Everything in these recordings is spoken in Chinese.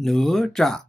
哪吒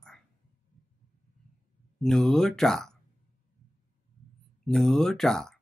哪吒哪吒。